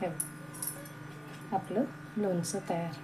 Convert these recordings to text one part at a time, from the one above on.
हे आपलं लोणचं तयार.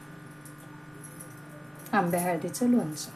आंब्या हळदीचं लोणचं.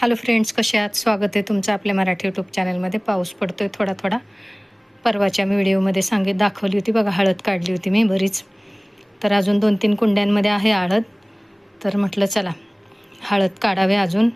हॅलो फ्रेंड्स कसे आहात? स्वागत आहे तुमचं आपल्या मराठी यूट्यूब चॅनलमध्ये पाऊस पडतो आहे थोडा थोडा. परवाच्या मी व्हिडिओमध्ये सांगित दाखवली होती बघा हळद काढली होती मी बरीच. तर अजून दोन तीन कुंड्यांमध्ये आहे हळद. तर म्हटलं चला हळद काढावे अजून.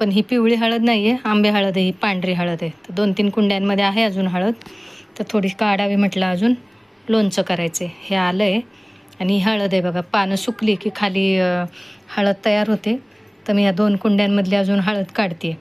पण ही पिवळी हळद नाही आहे आंबे हळद आहे ही पांढरी हळद आहे. तर दोन तीन कुंड्यांमध्ये आहे अजून हळद. तर थोडी काढावी म्हटलं अजून. लोणचं करायचं आहे हे आलं आहे आणि ही हळद आहे बघा पानं सुकली की खाली हळद तयार होते. तर मी या दोन कुंड्यांमधली अजून हळद काढते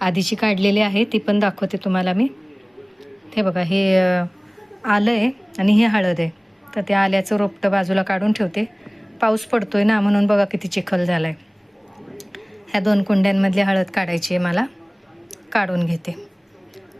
आधीची काढलेली आहे ती पण दाखवते तुम्हाला मी. हे बघा हे आलं आहे आणि हे हळद आहे. तर ते आल्याचं रोपटं बाजूला काढून ठेवते. पाऊस पडतोय ना म्हणून बघा किती चिखल झाला आहे ह्या दोन कुंड्यांमधली हळद काढायची आहे मला. काढून घेते.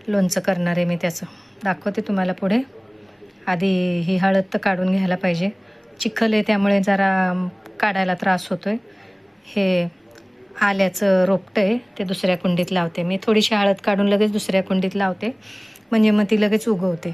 लोणचं करणार आहे मी त्याचं. दाखवते तुम्हाला पुढे. आधी ही हळद तर काढून घ्यायला पाहिजे. चिखल आहे त्यामुळे जरा काढायला त्रास होतो आहे हे आल्याचं रोपटं आहे ते दुसऱ्या कुंडीत लावते मी. थोडीशी हळद काढून लगेच दुसऱ्या कुंडीत लावते. म्हणजे मग ती लगेच उगवते.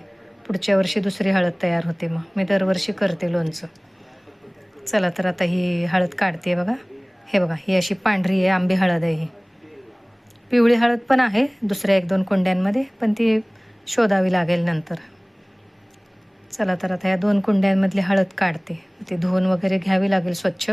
पुढच्या वर्षी दुसरी हळद तयार होते मग. मी दरवर्षी करते लोणचं. चला तर आता ही हळद काढते बघा. हे बघा ही अशी पांढरी आहे आंबी हळद आहे ही. पिवळी हळद पण आहे दुसऱ्या एक दोन कुंड्यांमध्ये पण ती शोधावी लागेल नंतर. चला तर आता या दोन कुंड्यांमधली हळद काढते. ती धुवून वगैरे घ्यावी लागेल स्वच्छ.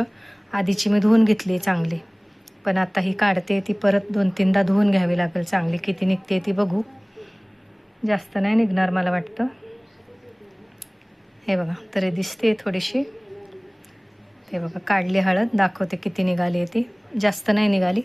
आधीची मी धुवून घेतली चांगली. पण आता ही काढते ती परत दोन तीनदा धुवून घ्यावी लागेल चांगली. किती निघते ती बघू. जास्त नाही निघणार मला वाटतं. हे बघा तरी दिसते थोडीशी. हे बघा काढली हळद दाखवते किती निघाली आहे ती. जास्त नाही निघाली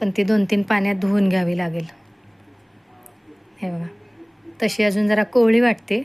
पण ती दोन तीन पाण्यात धुवून घ्यावी लागेल. हे बघा तशी अजून जरा कोवळी वाटते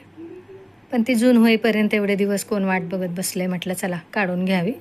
पण ती जून होईपर्यंत एवढे दिवस कोण वाट बघत बसले म्हटलं चला काढून घ्यावी.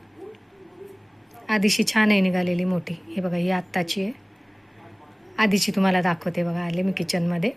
आधीशी छान आहे निघालेली मोठी हे बघा ही आत्ताची आहे. आधीची तुम्हाला दाखवते बघा आले मी किचनमध्ये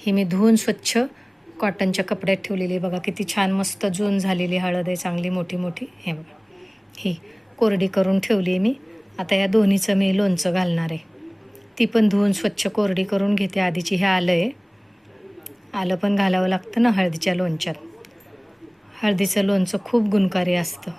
ही मी धुवून स्वच्छ कॉटनच्या कपड्यात ठेवलेली आहे. बघा किती छान मस्त जून झालेली हळद आहे चांगली मोठी मोठी हे बघा. ही कोरडी करून ठेवली आहे मी. आता या दोन्हीचं मी लोणचं घालणार आहे. ती पण धुवून स्वच्छ कोरडी करून घेते. आधीची हे आलं आहे आलं पण घालावं लागतं ना हळदीच्या लोणच्यात. हळदीचं लोणचं खूप गुणकारी असतं.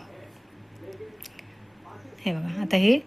हे बघा आता हे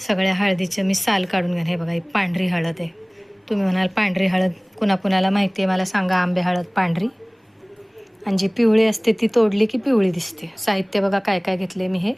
सगळ्या हळदीचं मी साल काढून घ्या हे बघा ही पांढरी हळद आहे. तुम्ही म्हणाल पांढरी हळद कुणाकुणाला माहिती आहे मला सांगा आंबे हळद पांढरी. आणि जी पिवळी असते ती तोडली की पिवळी दिसते. साहित्य बघा काय काय घेतले मी हे.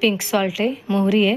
पिंक सॉल्ट आहे मोहरी आहे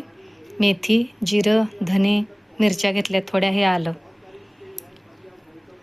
मेथी जिरं धने मिरच्या घेतल्या थोड्या हे आलं.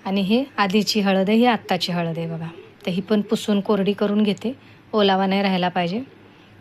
आणि हे आधीची हळद आहे ही आत्ताची हळद आहे बघा. तर ही पण पुसून कोरडी करून घेते. ओलावा नाही राहायला पाहिजे.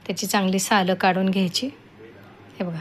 त्याची चांगली सालं काढून घ्यायची. हे बघा.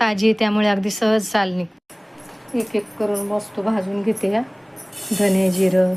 ताजी आहे त्यामुळे अगदी सहज साल निघते. एक एक करून मस्त भाजून घेते या. धने जिरं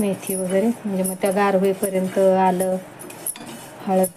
मेथी वगैरे. म्हणजे मग त्या गार होईपर्यंत आलं हळद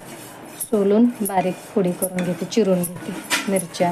सोलून बारीक फोडी करून घेते चिरून घेते मिरच्या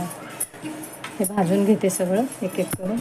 हे भाजून घेते सगळं एक एक करून.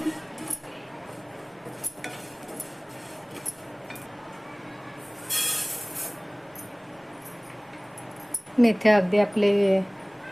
मेथ्या अगदी आपले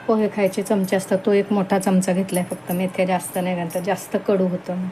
पोहे खायचे चमचे असतात तो एक मोठा चमचा घेतलाय फक्त. मेथ्या जास्त नाही घालतात जास्त कडू होतं.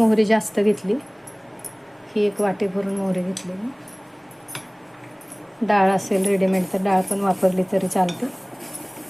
मोहरी जास्त घेतली. ही एक वाटी भरून मोहरी घेतली मी. डाळ असेल रेडीमेड तर डाळ पण वापरली तरी चालते.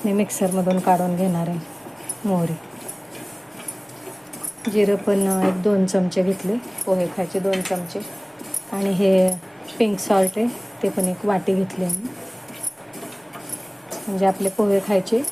मी मिक्सरमधून काढून घेणार आहे मोहरी. जिरं पण एक दोन चमचे घेतले. पोहे खायचे दोन चमचे. आणि हे पिंक सॉल्ट आहे ते पण एक वाटी घेतली मी. म्हणजे आपले पोहे खायचे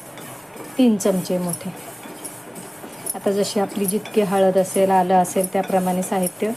तीन चमचे मोठे. आता जशी आपली जितकी हळद असेल आलं असेल त्याप्रमाणे साहित्य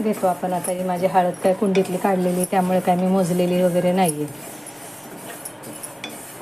घेतो आपण. आता ही माझी हळद काय कुंडीतली काढलेली त्यामुळे काय मी मोजलेली वगैरे नाही आहे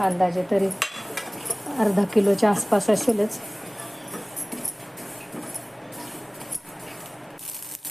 अंदाजे तरी अर्धा किलोच्या आसपास असेलच.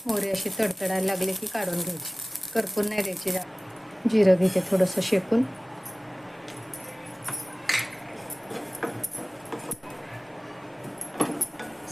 मोरी अशी तडतडायला लागली की काढून घ्यायची. करपून नाही द्यायची जिरं घेते थोडंसं शेकून.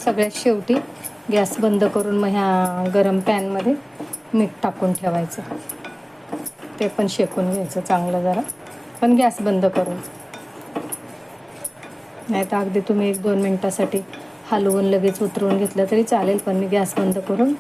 सगळ्यात शेवटी गॅस बंद करून मग ह्या गरम पॅनमध्ये मीठ टाकून ठेवायचं. ते पण शेकून घ्यायचं चांगलं जरा. पण गॅस बंद करून. नाही तर अगदी तुम्ही एक दोन मिनटासाठी हलवून लगेच उतरवून घेतलं तरी चालेल पण मी गॅस बंद करून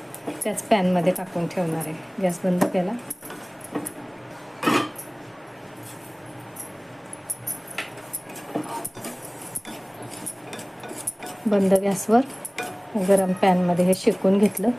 त्याच पॅनमध्ये टाकून ठेवणार आहे. गॅस बंद केला. बंद गॅसवर गरम पॅनमध्ये हे शेकून घेतलं.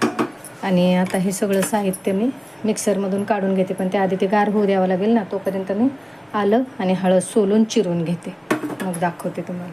आणि आता हे सगळं साहित्य मी मिक्सरमधून काढून घेते पण त्याआधी ते गार होऊ द्यावं लागेल ना तोपर्यंत मी आलं आणि हळद सोलून चिरून घेते. मग दाखवते तुम्हाला.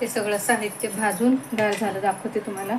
ते सगळं साहित्य भाजून गार झालं दाखवते तुम्हाला.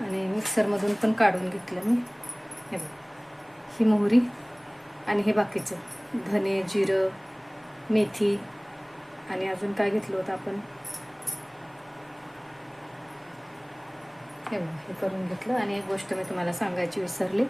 आणि मिक्सरमधून पण काढून घेतलं मी. हे बघ. ही मोहरी आणि हे बाकीचं. धने जिरं मेथी आणि अजून काय घेतलं होतं आपण? हे हे करून घेतलं आणि एक गोष्ट मी तुम्हाला सांगायची विसरली.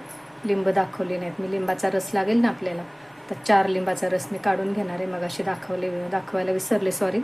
लिंब दाखवली नाहीत. मी लिंबाचा रस लागेल ना आपल्याला? तर चार लिंबाचा रस मी काढून घेणार आहे. मग असे दाखवले दाखवायला विसरले सॉरी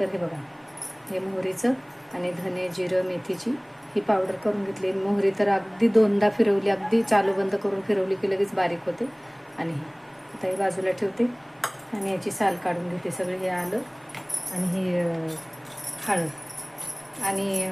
तर हे बघा हे मोहरीचं आणि धने जिरं मेथीची ही पावडर करून घेतली. मोहरी तर अगदी दोनदा फिरवली अगदी चालू बंद करून फिरवली की लगेच बारीक होते. आणि आता ही बाजूला ठेवते. आणि याची साल काढून घेते सगळं हे आलं. आणि हे हळद. आणि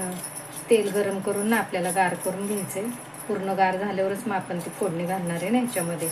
तेल गरम करून ना आपल्याला गार करून घ्यायचं आहे पूर्ण गार झाल्यावरच मग आपण ती फोडणी घालणार आहे ना याच्यामध्ये.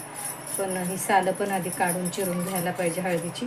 पण ही सालं पण आधी काढून चिरून घ्यायला पाहिजे हळदीची.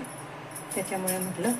त्याच्यामुळे म्हटलं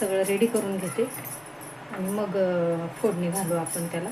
सगळं रेडी करून घेते. आणि मग फोडणी घालू आपण त्याला.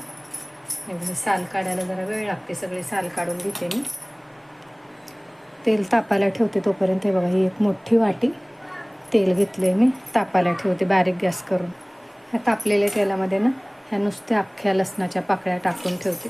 एवढी साल काढायला जरा वेळ लागते. सगळे साल काढून घेते मी. तेल तापायला ठेवते तोपर्यंत. हे बघा ही एक मोठी वाटी तेल घेतले मी तापायला ठेवते बारीक गॅस करून. ह्या तापलेल्या तेलामध्ये ना ह्या नुसत्या अख्ख्या लसणाच्या पाकळ्या टाकून ठेवते.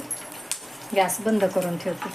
गॅस बंद करून ठेवते.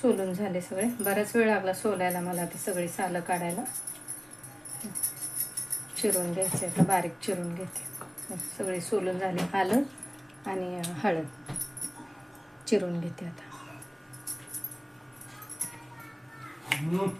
सोलून झाले सगळे. बराच वेळ लागला सोलायला मला ती सगळी सालं काढायला. चिरून घ्यायचे बारीक चिरून घेते. सगळी सोलून झाली आलं आणि हळद. चिरून घेते आता.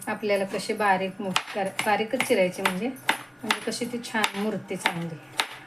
आपल्याला कसे बारीक मोठ बारीकच चिरायचे म्हणजे म्हणजे कशी ती छान मूर्ती चांगली.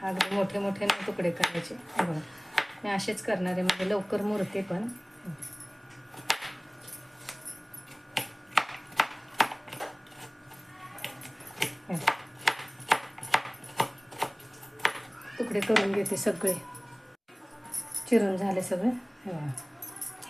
अगदी मोठे मोठे न तुकडे करायचे. बघा मी असेच करणार आहे. म्हणजे लवकर मूर्ती पण. तुकडे करून घेते सगळे. चिरून झाले सगळे. हे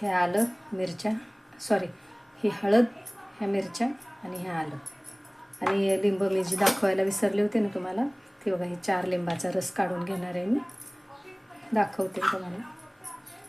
हे आलं मिरच्या. सॉरी ही हळद ह्या मिरच्या आणि हे आलं. आणि हे लिंब मी जी दाखवायला विसरले होते ना तुम्हाला ते बघा हे चार लिंबाचा रस काढून घेणार आहे मी. दाखवते तुम्हाला.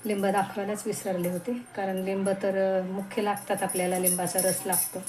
लिंब दाखवायलाच विसरले होते कारण लिंब तर मुख्य लागतात आपल्याला लिंबाचा रस लागतो.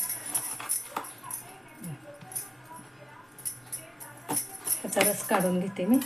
त्याचा रस काढून घेते मी.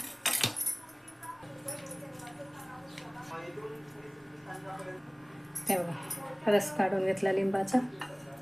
हे बघा रस काढून घेतला लिंबाचा.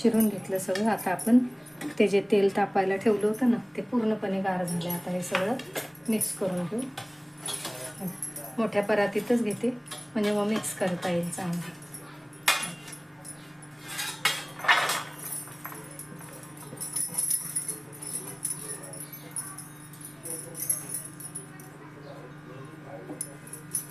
चिरून घेतलं सगळं. आता आपण ते जे तेल तापायला ठेवलं होतं ना ते पूर्णपणे गार झाले आता हे सगळं मिक्स करून घेऊ. मोठ्या परातीतच घेते. म्हणजे मग मिक्स करता येईल चांगलं.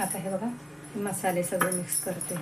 आता हे बघा मसाले सगळे मिक्स करते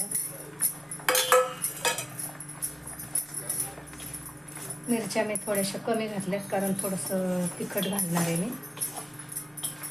मिरच्या मी थोड्याशा कमी घातल्यात कारण थोडंसं तिखट घालणार आहे मी.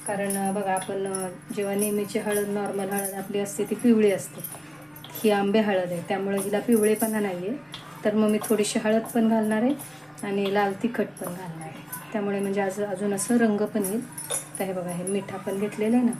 कारण बघा आपण जेव्हा नेहमीची हळद नॉर्मल हळद आपली असते ती पिवळी असते. ही आंबे हळद आहे. त्यामुळे हिला पिवळेपणा नाही आहे तर मग मी थोडीशी हळद पण घालणार आहे आणि लाल तिखट पण घालणार आहे. त्यामुळे म्हणजे आज अजून असं रंग पण येईल. तर हे बघा हे मिठा पण घेतलेलं आहे ना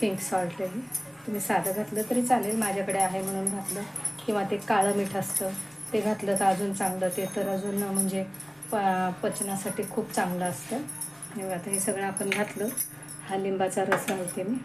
पिंक सॉल्ट आहे. तुम्ही साधं घातलं तरी चालेल माझ्याकडे आहे म्हणून घातलं. किंवा ते काळं मीठ असतं ते घातलं तर अजून चांगलं ते तर अजून म्हणजे प पचनासाठी खूप चांगलं असतं. हे आता हे सगळं आपण घातलं. हा लिंबाचा रस घालते मी.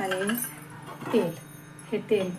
आणि तेल. हे तेल.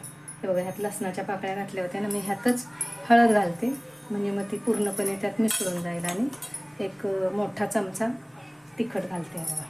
हे बघा ह्यात लसणाच्या पाकळ्या घातल्या होत्या ना मी ह्यातच हळद घालते. म्हणजे मग ती पूर्णपणे त्यात मिसळून जाईल आणि एक मोठा चमचा तिखट घालते बघा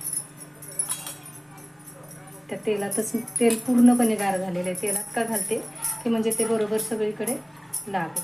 त्या तेलातच तेल पूर्णपणे गार झालेलं आहे. तेलात का घालते? की म्हणजे ते बरोबर सगळीकडे लागेल.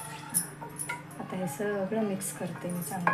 आता हे सगळं मिक्स करते मी चांगलं.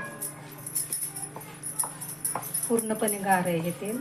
पूर्णपणे गार आहे हे तेल.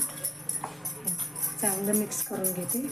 चांगलं मिक्स करून घेते.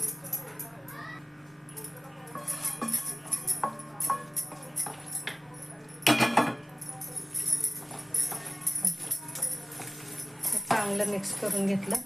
चांगलं मिक्स करून घेतलं.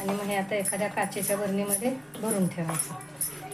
आणि मग हे आता एखाद्या काचेच्या बरणीमध्ये भरून ठेवायचं.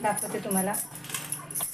दाखवते तुम्हाला.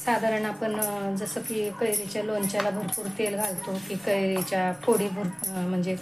साधारण आपण जसं की कैरीच्या लोणच्याला भरपूर तेल घालतो की कैरीच्या फोडी भर म्हणजे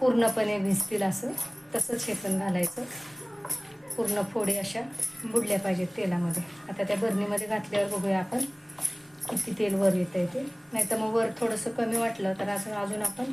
पूर्णपणे भिजतील असं तसंच हे पण घालायचं. पूर्ण फोडी अशा बुडल्या पाहिजेत तेलामध्ये. आता त्या बरणीमध्ये घातल्यावर बघूया आपण किती तेल वर येतं आहे ते. नाही तर मग वर थोडंसं कमी वाटलं तर असं अजून आपण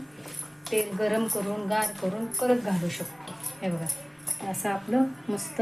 तेल गरम करून गार करून परत घालू शकतो. हे बघा असं आपलं मस्त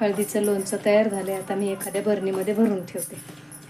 हळदीचं लोणचं तयार झालं आहे आता मी एखाद्या बरणीमध्ये भरून ठेवते.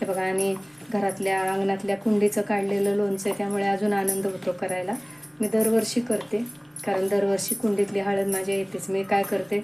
हे बघा आणि घरातल्या अंगणातल्या कुंडीचं काढलेलं लोणचं आहे त्यामुळे अजून आनंद होतो करायला. मी दरवर्षी करते कारण दरवर्षी कुंडीतली हळद माझ्या येतेच. मी काय करते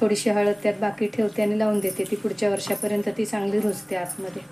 थोडीशी हळद त्यात बाकी ठेवते आणि लावून देते. ती पुढच्या वर्षापर्यंत ती चांगली रुजते आतमध्ये.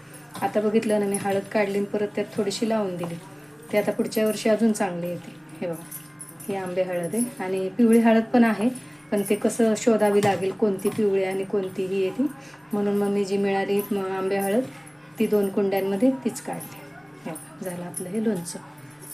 आता बघितलं ना मी हळद काढली आणि परत त्यात थोडीशी लावून दिली. ते आता पुढच्या वर्षी अजून चांगली येते. हे बघा ही आंबे हळद आहे. आणि पिवळी हळद पण आहे. पण ते कसं शोधावी लागेल कोणती पिवळी आणि कोणती ही येते म्हणून मग मी जी मिळाली आंबे हळद ती दोन कुंड्यांमध्ये तीच काढली हे झालं आपलं हे लोणचं.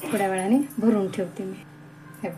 थोड्या वेळाने भरून ठेवते मी. हे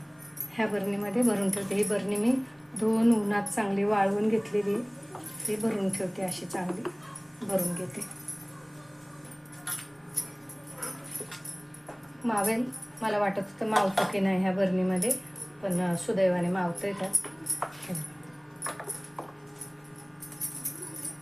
ह्या बरणीमध्ये भरून ठेवते. ही बरणी मी धुवून उन्हात चांगली वाळवून घेतलेली आहे. ती भरून ठेवते अशी चांगली. भरून घेते. मावेल. मला वाटत होतं मावतं की नाही ह्या बरणीमध्ये पण सुदैवाने मावतं त्यात.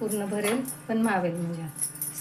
पूर्ण भरेल पण मावेल म्हणजे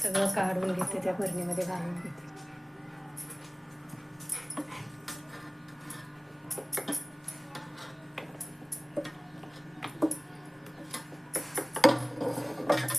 सगळं काढून घेते त्या बरणीमध्ये घालून घेते.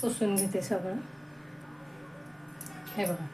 पुसून घेते सगळं. हे बघा.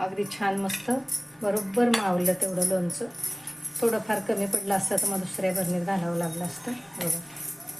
अगदी छान मस्त. बरोबर मावलं तेवढं लोणचं. थोडंफार कमी पडलं असतं तर मग दुसऱ्या बरणीत घालावं लागलं असतं. हे बघा.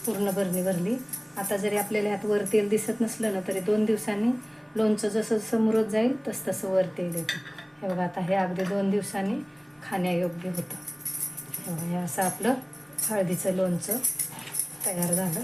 पूर्ण बरणी भरली. आता जरी आपल्याला ह्यात वर तेल दिसत नसलं ना तरी दोन दिवसांनी लोणचं जसं जसं मुरत जाईल तसं तसं वर तेल येतं. हे बघा आता हे अगदी दोन दिवसांनी खाण्यायोग्य होतं. हे बघा, हे असं आपलं हळदीचं लोणचं तयार झालं.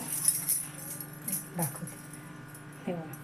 दाखवते. हे बघा.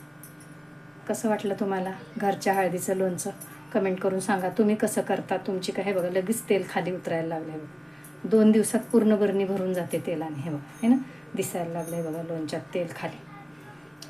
कसं वाटलं तुम्हाला घरच्या हळदीचं लोणचं? कमेंट करून सांगा. तुम्ही कसं करता? तुमची काय हे बघा लगेच तेल खाली उतरायला लागलं बघा. दोन दिवसात पूर्ण बरणी भरून जाते तेलाने हे बघा हे ना? दिसायला लागलं आहे बघा लोणच्यात तेल खाली.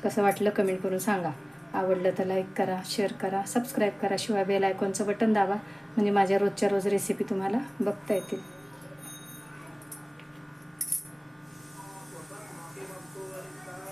कसं वाटलं कमेंट करून सांगा. आवडलं तर लाईक करा शेअर करा सबस्क्राईब करा. शिवाय बेल आयकॉनचं बटन दाबा. म्हणजे माझ्या रोजच्या रोज रेसिपी तुम्हाला बघता येतील.